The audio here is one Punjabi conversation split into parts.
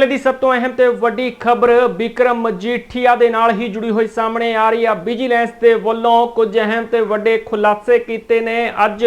ਵੇਲੇ ਦੀ ਸਭ ਤੋਂ ਅਹਿਮ ਤੇ ਵੱਡੀ ਖਬਰ ਵਿਕਰਮ ਮਜੀਠੀਆ ਦੇ ਨਾਲ ਹੀ ਜੁੜੀ ਹੋਈ ਸਾਹਮਣੇ ਆ ਰਹੀ ਆ। ਵਿਜੀਲੈਂਸ ਦੇ ਵੱਲੋਂ ਕੁਝ ਅਹਿਮ ਤੇ ਵੱਡੇ ਖੁਲਾਸੇ ਕੀਤੇ ਨੇ। ਅੱਜ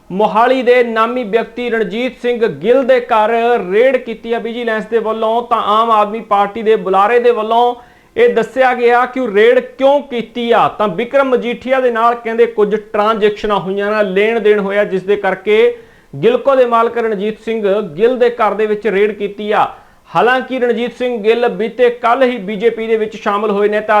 ਮੋਹਾਲੀ ਦੇ ਨਾਮੀ ਵਿਅਕਤੀ ਰਣਜੀਤ ਸਿੰਘ ਗਿੱਲ ਦੇ ਘਰ ਰੇਡ ਕੀਤੀ ਆ ਵਿਜੀਲੈਂਸ ਦੇ ਵੱਲੋਂ। ਤਾਂ ਆਮ ਆਦਮੀ ਪਾਰਟੀ ਦੇ ਬੁਲਾਰੇ ਦੇ ਵੱਲੋਂ ਇਹ ਦੱਸਿਆ ਗਿਆ ਕਿ ਉਹ ਰੇਡ ਕਿਉਂ ਕੀਤੀ ਆ। ਤਾਂ ਵਿਕਰਮ ਮਜੀਠੀਆ ਦੇ ਨਾਲ ਕਹਿੰਦੇ ਕੁਝ ਟ੍ਰਾਂਜੈਕਸ਼ਨਾਂ ਹੋਈਆਂ ਨਾ ਲੈਣ ਦੇਣ ਹੋਇਆ, ਜਿਸ ਦੇ ਕਰਕੇ ਗਿਲਕੋ ਦੇ ਮਾਲਕ ਰਣਜੀਤ ਸਿੰਘ ਗਿੱਲ ਦੇ ਘਰ ਦੇ ਵਿੱਚ ਰੇਡ ਕੀਤੀ ਆ। ਹਾਲਾਂਕਿ ਰਣਜੀਤ ਸਿੰਘ ਗਿੱਲ ਬੀਤੇ ਕੱਲ ਹੀ ਬੀਜੇਪੀ ਦੇ ਵਿੱਚ ਸ਼ਾਮਲ ਹੋਏ ਨੇ ਤਾਂ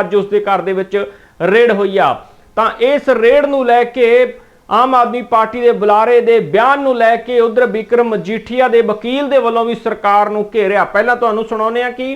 ਅੱਜ ਉਸ ਦੇ ਘਰ ਦੇ ਵਿੱਚ ਰੇਡ ਹੋਈ ਆ। ਤਾਂ ਇਸ ਰੇਡ ਨੂੰ ਲੈ ਕੇ ਆਮ ਆਦਮੀ ਪਾਰਟੀ ਦੇ ਬੁਲਾਰੇ ਦੇ ਬਿਆਨ ਨੂੰ ਲੈ ਕੇ ਉਧਰ ਵਿਕਰਮ ਮਜੀਠੀਆ ਦੇ ਵਕੀਲ ਦੇ ਵੱਲੋਂ ਵੀ ਸਰਕਾਰ ਨੂੰ ਘੇਰਿਆ। ਪਹਿਲਾਂ ਤੁਹਾਨੂੰ ਸੁਣਾਉਂਦੇ ਆ ਕਿ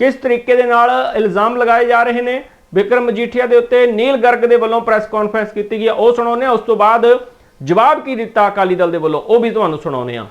ਕਿਸ ਤਰੀਕੇ ਦੇ ਨਾਲ ਇਲਜ਼ਾਮ ਲਗਾਏ ਜਾ ਰਹੇ ਨੇ। ਵਿਕਰਮ ਮਜੀਠੀਆ ਦੇ ਉੱਤੇ ਨੀਲ ਗਰਗ ਦੇ ਵੱਲੋਂ ਪ੍ਰੈਸ ਕਾਨਫਰੰਸ ਕੀਤੀ ਗਈ ਆ, ਉਹ ਸੁਣਾਉਂਦੇ ਆ ਉਸ ਤੋਂ ਬਾਅਦ ਜਵਾਬ ਕੀ ਦਿੱਤਾ ਅਕਾਲੀ ਦਲ ਦੇ ਵੱਲੋਂ? ਉਹ ਵੀ ਤੁਹਾਨੂੰ ਸੁਣਾਉਂਦੇ ਆ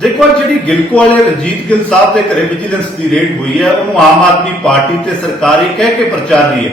ਦੇਖੋ ਜਿਹੜੀ ਗਿਲਕੋ ਵਾਲੇ ਰਣਜੀਤ ਗਿੱਲ ਸਾਹਿਬ ਦੇ ਘਰੇ ਵਿਜੀਲੈਂਸ ਦੀ ਰੇਡ ਹੋਈ ਹੈ ਉਹਨੂੰ ਆਮ ਆਦਮੀ ਪਾਰਟੀ ਤੇ ਸਰਕਾਰ ਇਹ ਕਹਿ ਕੇ ਪ੍ਰਚਾਰ ਰਹੀ ਹੈ।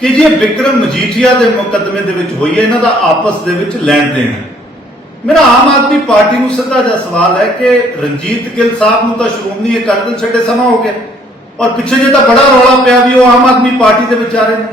ਕਿ ਜੀ ਵਿਕਰਮ ਮਜੀਠੀਆ ਦੇ ਮੁਕੱਦਮੇ ਦੇ ਵਿੱਚ ਹੋਈ ਹੈ, ਇਹਨਾਂ ਦਾ ਆਪਸ ਦੇ ਵਿੱਚ ਲੈਣ ਦੇਣ ਹੈ। ਮੇਰਾ ਆਮ ਆਦਮੀ ਪਾਰਟੀ ਨੂੰ ਸਿੱਧਾ ਜਿਹਾ ਸਵਾਲ ਹੈ ਕਿ ਰਣਜੀਤ ਗਿੱਲ ਸਾਹਿਬ ਨੂੰ ਤਾਂ ਸ਼੍ਰੋਮਣੀ ਅਕਾਲੀ ਦਲ ਛੱਡੇ ਸਮਾਂ ਹੋ ਗਿਆ, ਔਰ ਪਿੱਛੇ ਜੇ ਤਾਂ ਬੜਾ ਰੌਲਾ ਪਿਆ ਵੀ ਉਹ ਆਮ ਆਦਮੀ ਪਾਰਟੀ ਦੇ ਵਿੱਚ ਆ ਰਹੇ ਨੇ।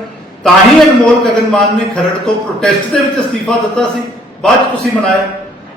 ਤਾਂ ਹੀ ਅਨਮੋਲ ਗਗਨ ਮਾਨ ਨੇ ਖਰੜ ਤੋਂ ਪ੍ਰੋਟੈਸਟ ਦੇ ਵਿੱਚ ਅਸਤੀਫਾ ਦਿੱਤਾ ਸੀ। ਬਾਅਦ 'ਚ ਤੁਸੀਂ ਮਨਾਇਆ।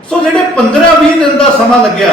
ਸੋ ਜਿਹੜੇ 15-20 ਦਿਨ ਦਾ ਸਮਾਂ ਲੱਗਿਆ,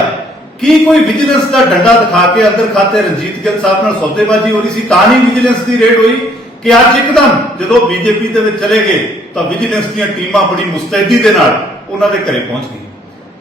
ਕੀ ਕੋਈ ਵਿਜੀਲੈਂਸ ਦਾ ਡੰਡਾ ਦਿਖਾ ਕੇ ਅੰਦਰ ਖਾਤੇ ਰਣਜੀਤ ਗਿੱਲ ਸਾਹਿਬ ਨਾਲ ਸੌਦੇਬਾਜ਼ੀ ਹੋ ਰਹੀ ਸੀ? ਤਾਂ ਨਹੀਂ ਵਿਜੀਲੈਂਸ ਦੀ ਰੇਡ ਹੋਈ ਕਿ ਅੱਜ ਇੱਕਦਮ ਜਦੋਂ ਬੀਜੇਪੀ ਦੇ ਵਿੱਚ ਚਲੇ ਗਏ, ਤਾਂ ਵਿਜੀਲੈਂਸ ਦੀਆਂ ਟੀਮਾਂ ਬੜੀ ਮੁਸਤੈਦੀ ਦੇ ਨਾਲ ਉਹਨਾਂ ਦੇ ਘਰੇ ਪਹੁੰਚ ਗਈਆਂ।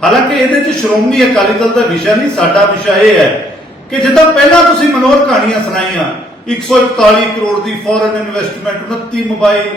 ਹਾਲਾਂਕਿ ਇਹਦੇ 'ਚ ਸ਼੍ਰੋਮਣੀ ਅਕਾਲੀ ਦਲ ਦਾ ਵਿਸ਼ਾ ਨਹੀਂ, ਸਾਡਾ ਵਿਸ਼ਾ ਇਹ ਹੈ ਕਿ ਜਿੱਦਾਂ ਪਹਿਲਾਂ ਤੁਸੀਂ ਮਨੋਰ ਕਹਾਣੀਆਂ ਸੁਣਾਈਆਂ 141 ਕਰੋੜ ਦੀ ਫੋਰਨ ਇਨਵੈਸਟਮੈਂਟ 29 ਮੋਬਾਈਲ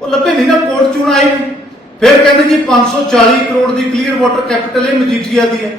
ਉਹ ਲੱਭੇ ਨਹੀਂ ਨਾ, ਕੋਰਟ ਚੋਣ ਆਈ। ਫਿਰ ਕਹਿੰਦੇ ਜੀ 540 ਕਰੋੜ ਦੀ ਕਲੀਅਰ ਵਾਟਰ ਕੈਪੀਟਲ ਇਹ ਮਜੀਠੀਆ ਦੀ ਹੈ।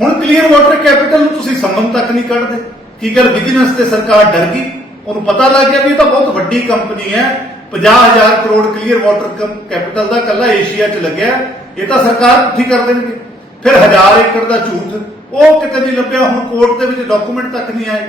ਹੁਣ ਕਲੀਅਰ ਵਾਟਰ ਕੈਪੀਟਲ ਨੂੰ ਤੁਸੀਂ ਸੰਬੰਧ ਤੱਕ ਨਹੀਂ ਕੱਢਦੇ। ਕੀ ਗੱਲ ਵਿਜੀਲੈਂਸ ਤੇ ਸਰਕਾਰ ਡਰ ਗਈ? ਉਹਨੂੰ ਪਤਾ ਲੱਗ ਗਿਆ ਵੀ ਇਹ ਤਾਂ ਬਹੁਤ ਵੱਡੀ ਕੰਪਨੀ ਹੈ। 50000 ਕਰੋੜ ਕਲੀਅਰ ਵਾਟਰ ਕੈਪੀਟਲ ਦਾ ਕੱਲਾ ਏਸ਼ੀਆ 'ਚ ਲੱਗਿਆ। ਇਹ ਤਾਂ ਸਰਕਾਰ ਪੁੱਠੀ ਕਰ ਦੇਣਗੇ। ਫਿਰ 1000 ਏਕੜ ਦਾ ਝੂਠ। ਉਹ ਕਿਤੇ ਨਹੀਂ ਲੱਭਿਆ, ਹੁਣ ਕੋਰਟ ਦੇ ਵਿੱਚ ਡਾਕੂਮੈਂਟ ਤੱਕ ਨਹੀਂ ਆਏ।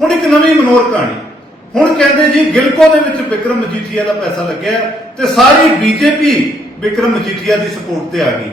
ਹੁਣ ਇੱਕ ਨਵੀਂ ਮਨੋਰ ਕਹਾਣੀ। ਹੁਣ ਕਹਿੰਦੇ ਜੀ ਗਿਲਕੋ ਦੇ ਵਿੱਚ ਵਿਕਰਮ ਮਜੀਠੀਆ ਦਾ ਪੈਸਾ ਲੱਗਿਆ ਤੇ ਸਾਰੀ ਬੀਜੇਪੀ ਵਿਕਰਮ ਮਜੀਠੀਆ ਦੀ ਸਪੋਰਟ ਤੇ ਆ ਗਈ।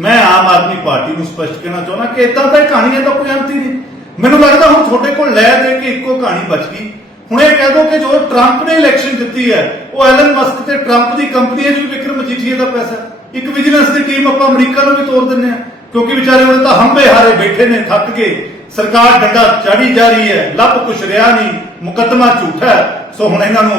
ਮੈਂ ਆਮ ਆਦਮੀ ਪਾਰਟੀ ਨੂੰ ਸਪਸ਼ਟ ਕਹਿਣਾ ਚਾਹੁੰਦਾ ਕਿ ਇਦਾਂ ਤਾਂ ਇਹ ਦਾ ਕੋਈ ਅੰਤ ਹੀ ਨਹੀਂ। ਮੈਨੂੰ ਲੱਗਦਾ ਹੁਣ ਤੁਹਾਡੇ ਕੋਲ ਲੈ ਦੇ ਕੇ ਇੱਕੋ ਕਹਾਣੀ ਬਚ ਗਈ। ਹੁਣ ਇਹ ਕਹਿ ਦੋ ਕਿ ਜੋ ਟਰੰਪ ਨੇ ਇਲੈਕਸ਼ਨ ਜਿੱਤੀ ਹੈ, ਉਹ ਐਲਨ ਮਸਕ ਤੇ ਟਰੰਪ ਦੀ ਕੰਪਨੀ ਹੈ ਜੋ ਵਿਕਰਮ ਮਜੀਠੀਆ ਦਾ ਪੈਸਾ ਇੱਕ ਵਿਜੀਲੈਂਸ ਦੀ ਟੀਮ ਆਪਾਂ ਅਮਰੀਕਾ ਨੂੰ ਵੀ ਤੋੜ ਦਿੰਨੇ ਆ ਕਿਉਂਕਿ ਵਿਚਾਰੇ ਉਹਦੇ ਤਾਂ ਹੰਬੇ ਹਾਰੇ ਬੈਠੇ ਨੇ, ਥੱਕ ਕੇ ਸਰਕਾਰ ਡੰਡਾ ਚਾੜੀ ਜਾ ਰਹੀ ਹੈ, ਲੱਭ ਕੁਛ ਰਿਹਾ ਨਹੀਂ, ਮੁਕੱਦਮਾ ਝੂਠਾ ਸੋ ਹੁਣ ਇਹਨਾਂ ਨੂੰ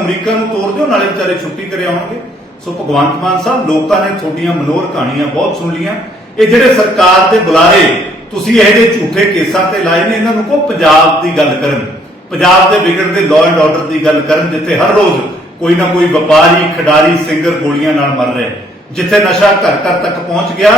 ਅਮਰੀਕਾ ਨੂੰ ਤੋੜ ਦਿਓ, ਨਾਲੇ ਵਿਚਾਰੇ ਛੁੱਟੀ ਕਰੇ ਆਉਣਗੇ। ਸੋ ਭਗਵੰਤ ਮਾਨ ਸਾਹਿਬ, ਲੋਕਾਂ ਨੇ ਤੁਹਾਡੀਆਂ ਮਨੋਰ ਕਹਾਣੀਆਂ ਬਹੁਤ ਸੁਣ ਲੀਆਂ ਇਹ ਜਿਹੜੇ ਸਰਕਾਰ ਦੇ ਬੁਲਾਰੇ, ਤੁਸੀਂ ਇਹ ਜਿਹੇ ਝੂਠੇ ਕੇਸਾਂ ਤੇ ਲਾਏ ਨੇ, ਇਹਨਾਂ ਨੂੰ ਕੋ ਪੰਜਾਬ ਦੀ ਗੱਲ ਕਰਨ। ਪੰਜਾਬ ਦੇ ਵਿਗੜਦੇ ਲਾਅ ਐਂਡ ਆਰਡਰ ਦੀ ਗੱਲ ਕਰਨ, ਜਿੱਥੇ ਹਰ ਰੋਜ਼ ਕੋਈ ਨਾ ਕੋਈ ਵਪਾਰੀ, ਖਿਡਾਰੀ ਸਿੰਗਰ ਗੋਲੀਆਂ ਨਾਲ ਮਰ ਰਿਹਾ ਜਿੱਥੇ ਨਸ਼ਾ ਘਰ ਘਰ ਤੱਕ ਪਹੁੰਚ ਗਿਆ,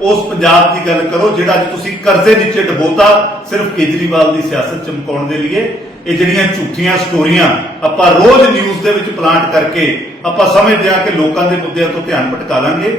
ਉਸ ਪੰਜਾਬ ਦੀ ਗੱਲ ਕਰੋ, ਜਿਹੜਾ ਅੱਜ ਤੁਸੀਂ ਕਰਜ਼ੇ ਨੀਚੇ ਡਬੋਤਾ, ਸਿਰਫ ਕੇਜਰੀਵਾਲ ਦੀ ਸਿਆਸਤ ਚਮਕਾਉਣ ਦੇ ਲਈ ਇਹ ਜਿਹੜੀਆਂ ਝੂਠੀਆਂ ਸਟੋਰੀਆਂ ਆਪਾਂ ਰੋਜ਼ ਨਿਊਜ਼ ਦੇ ਵਿੱਚ ਪਲਾਂਟ ਕਰਕੇ ਆਪਾਂ ਸਮਝਦੇ ਹਾਂ ਕਿ ਲੋਕਾਂ ਦੇ ਮੁੱਦਿਆਂ ਤੋਂ ਧਿਆਨ ਭਟਕਾ ਲਾਂਗੇ।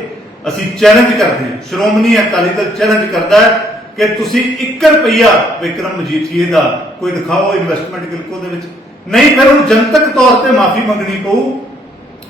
ਅਸੀਂ ਚੈਲੰਜ ਕਰਦੇ ਹਾਂ। ਸ਼੍ਰੋਮਣੀ ਅਕਾਲੀ ਦਲ ਚੈਲੰਜ ਕਰਦਾ ਹੈ ਕਿ ਤੁਸੀਂ 1 ਰੁਪਈਆ ਵਿਕਰਮ ਮਜੀਠੀਏ ਦਾ ਕੋਈ ਦਿਖਾਓ ਇਨਵੈਸਟਮੈਂਟ ਗਿਲਕੋ ਦੇ ਵਿੱਚ। ਨਹੀਂ, ਫਿਰ ਉਹਨੂੰ ਜਨਤਕ ਤੌਰ ਤੇ ਮਾਫੀ ਮੰਗਣੀ ਪਊ,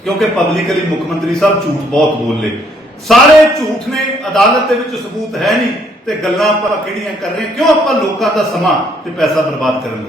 ਕਿਉਂਕਿ ਪਬਲਿਕਲੀ ਮੁੱਖ ਮੰਤਰੀ ਸਾਹਿਬ ਝੂਠ ਬਹੁਤ ਬੋਲ ਲਏ ਸਾਰੇ ਝੂਠ ਨੇ, ਅਦਾਲਤ ਦੇ ਵਿੱਚ ਸਬੂਤ ਹੈ ਨਹੀਂ ਤੇ ਗੱਲਾਂ ਆਪਾਂ ਕਿਹੜੀਆਂ ਕਰ ਰਹੇ ਕਿਉਂ ਆਪਾਂ ਲੋਕਾਂ ਦਾ ਸਮਾਂ ਤੇ ਪੈਸਾ ਬਰਬਾਦ ਕਰਨ